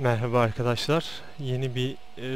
Merhaba arkadaşlar. Yeni bir e,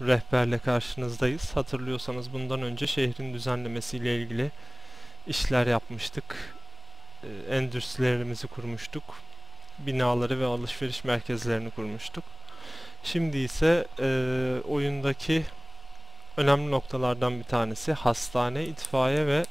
rehberle karşınızdayız. Hatırlıyorsanız bundan önce şehrin düzenlemesiyle ilgili işler yapmıştık. E, endüstrilerimizi kurmuştuk. Binaları ve alışveriş merkezlerini kurmuştuk. Şimdi ise e, oyundaki önemli noktalardan bir tanesi hastane, itfaiye ve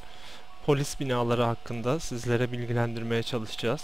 polis binaları hakkında sizlere bilgilendirmeye çalışacağız.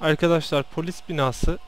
Arkadaşlar polis binası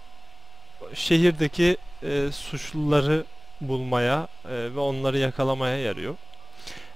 şehirdeki e, suçluları bulmaya e, ve onları yakalamaya yarıyor.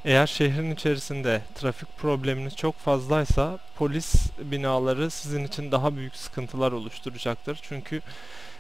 Eğer şehrin içerisinde trafik probleminiz çok fazlaysa polis binaları sizin için daha büyük sıkıntılar oluşturacaktır. Çünkü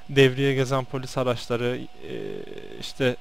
devriye gezen polis araçları e, işte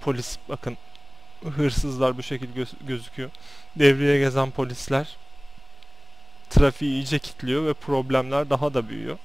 polis bakın hırsızlar bu şekilde göz, gözüküyor. Devriye gezen polisler trafiği iyice kilitliyor ve problemler daha da büyüyor.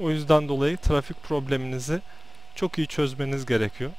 O yüzden dolayı trafik probleminizi çok iyi çözmeniz gerekiyor.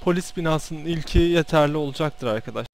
Polis binasının ilki yeterli olacaktır arkadaş.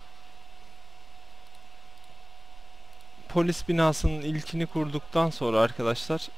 Polis binasının ilkini kurduktan sonra arkadaşlar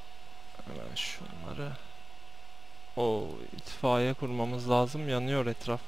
hemen şunları o itfaiye kurmamız lazım. Yanıyor etraf.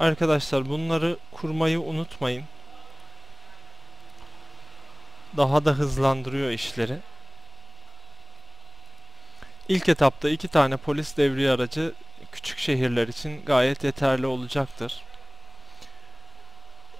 Arkadaşlar bunları kurmayı unutmayın daha da hızlandırıyor işleri. İlk etapta iki tane polis devriye aracı küçük şehirler için gayet yeterli olacaktır.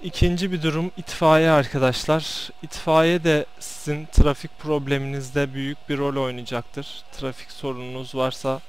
İkinci bir durum itfaiye arkadaşlar. İtfaiye de sizin trafik probleminizde büyük bir rol oynayacaktır. Trafik sorununuz varsa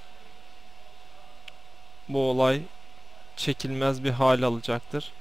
bu olay çekilmez bir hal alacaktır.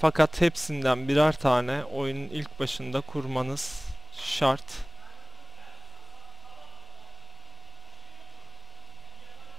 Fakat hepsinden birer tane oyunun ilk başında kurmanız şart.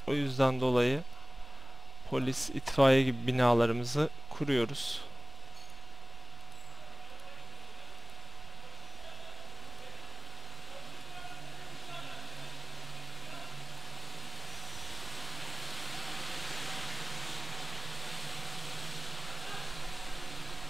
O yüzden dolayı polis, itfaiye gibi binalarımızı kuruyoruz.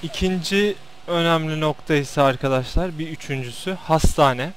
İkinci önemli nokta ise arkadaşlar bir üçüncüsü hastane.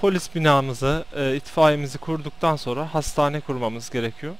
Polis binamızı, e, itfaiyemizi kurduktan sonra hastane kurmamız gerekiyor.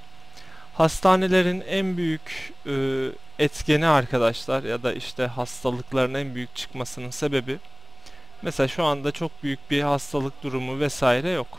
Hastanelerin en büyük e, etkeni arkadaşlar ya da işte hastalıkların en büyük çıkmasının sebebi mesela şu anda çok büyük bir hastalık durumu vesaire yok.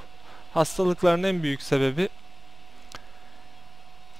Hastalıkların en büyük sebebi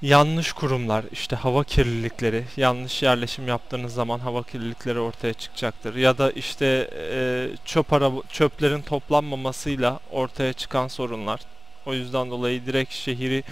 yanlış kurumlar, işte hava kirlilikleri, yanlış yerleşim yaptığınız zaman hava kirlilikleri ortaya çıkacaktır. Ya da işte e, çöp araba, çöplerin toplanmamasıyla ortaya çıkan sorunlar. O yüzden dolayı direkt şehri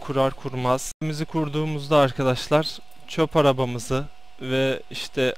kurar kurmaz. Bizi kurduğumuzda arkadaşlar çöp arabamızı ve işte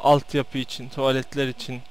altyapı için, tuvaletler için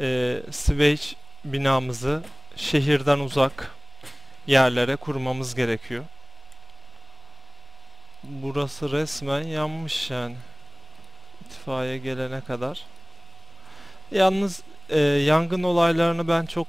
e, swage binamızı şehirden uzak yerlere kurmamız gerekiyor. Burası resmen yanmış yani. İtfaiye gelene kadar. Yalnız e, yangın olaylarını ben çok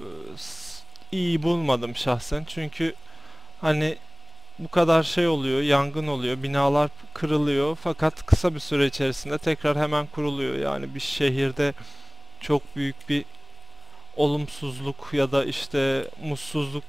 e, iyi bulmadım şahsen. Çünkü hani bu kadar şey oluyor, yangın oluyor, binalar kırılıyor fakat kısa bir süre içerisinde tekrar hemen kuruluyor. Yani bir şehirde çok büyük bir olumsuzluk ya da işte mutsuzluk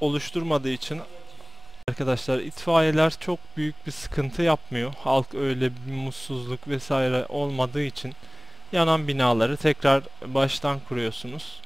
oluşturmadığı için Arkadaşlar itfaiyeler çok büyük bir sıkıntı yapmıyor. Halk öyle bir mutsuzluk vesaire olmadığı için yanan binaları tekrar baştan kuruyorsunuz.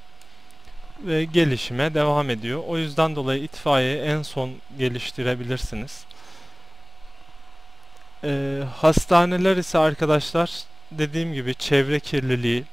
Ve gelişime devam ediyor. O yüzden dolayı itfaiye en son geliştirebilirsiniz. Ee, hastaneler ise arkadaşlar dediğim gibi çevre kirliliği,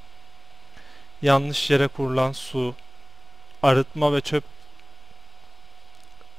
yanlış yere kurulan su, arıtma ve çöp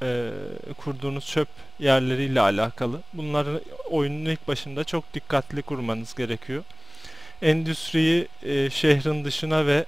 e, kurduğunuz çöp yerleriyle alakalı. Bunları oyunun ilk başında çok dikkatli kurmanız gerekiyor. Endüstriyi e, şehrin dışına ve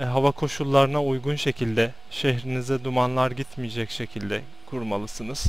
e, hava koşullarına uygun şekilde şehrinize dumanlar gitmeyecek şekilde kurmalısınız.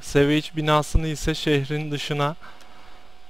Savage binasını ise şehrin dışına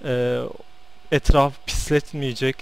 e, etraf pisletmeyecek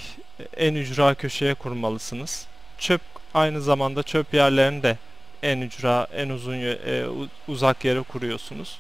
en ücra köşeye kurmalısınız. Çöp aynı zamanda çöp yerlerini de en ücra, en uzun e, uzak yere kuruyorsunuz.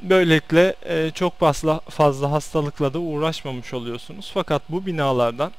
Böylelikle e, çok fazla fazla hastalıkla da uğraşmamış oluyorsunuz. Fakat bu binalardan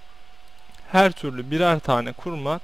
her türlü birer tane kurmak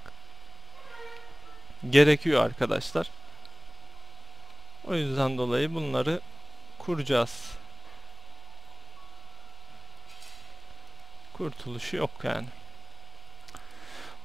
gerekiyor arkadaşlar. O yüzden dolayı bunları kuracağız. Kurtuluşu yok yani.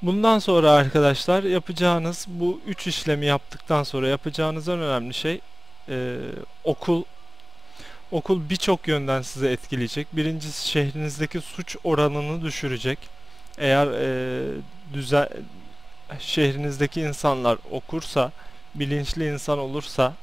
Bundan sonra arkadaşlar yapacağınız bu üç işlemi yaptıktan sonra yapacağınız en önemli şey e, okul okul birçok yönden size etkileyecek. Birincisi şehrinizdeki suç oranını düşürecek. Eğer e, düzen şehrinizdeki insanlar okursa, bilinçli insan olursa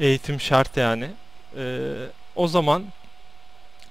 eğitim şart yani. E, o zaman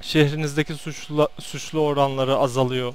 şehrinizdeki suçlu suçlu oranları azalıyor.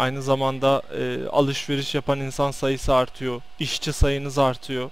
Aynı zamanda e, alışveriş yapan insan sayısı artıyor. işçi sayınız artıyor.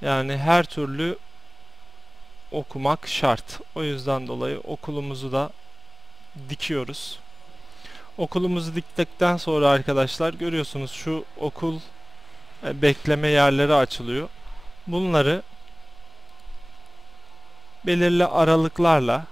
Yani her türlü okumak şart. O yüzden dolayı okulumuzu da dikiyoruz. Okulumuzu diktikten sonra arkadaşlar görüyorsunuz şu okul e, bekleme yerleri açılıyor. Bunları belirli aralıklarla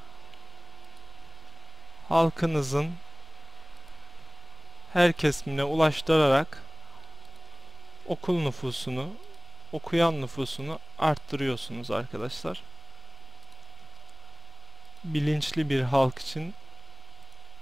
halkınızın her kesimine ulaştırarak okul nüfusunu, okuyan nüfusunu arttırıyorsunuz arkadaşlar. Bilinçli bir halk için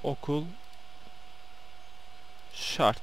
okul şart.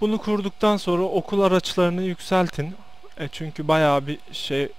Bunu kurduktan sonra okul araçlarını yükseltin. E çünkü bayağı bir şey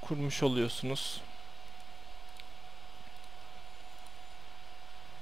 kurmuş oluyorsunuz.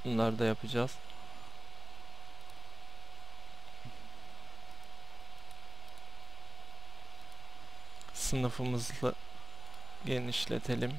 Bunları da yapacağız. Sınıfımızı genişletelim.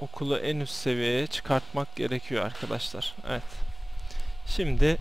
Okulu en üst seviyeye çıkartmak gerekiyor arkadaşlar. Evet. Şimdi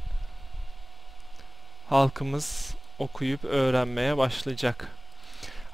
halkımız okuyup öğrenmeye başlayacak.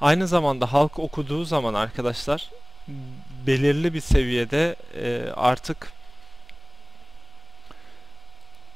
Aynı zamanda halk okuduğu zaman arkadaşlar belirli bir seviyede e, artık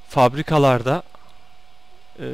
fabrikalarda e,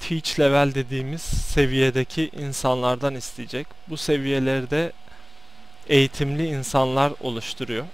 teach level dediğimiz seviyedeki insanlardan isteyecek. Bu seviyelerde eğitimli insanlar oluşturuyor.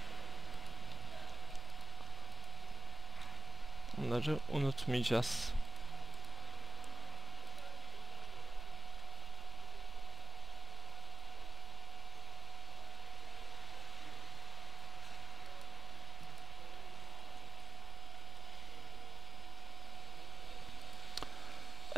Bunları unutmayacağız.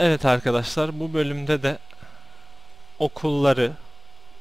Evet arkadaşlar bu bölümde de okulları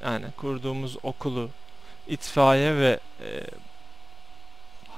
yani kurduğumuz okulu itfaiye ve e,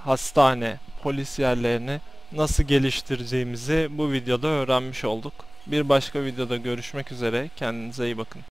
hastane, polis yerlerini nasıl geliştireceğimizi bu videoda öğrenmiş olduk. Bir başka videoda görüşmek üzere. Kendinize iyi bakın.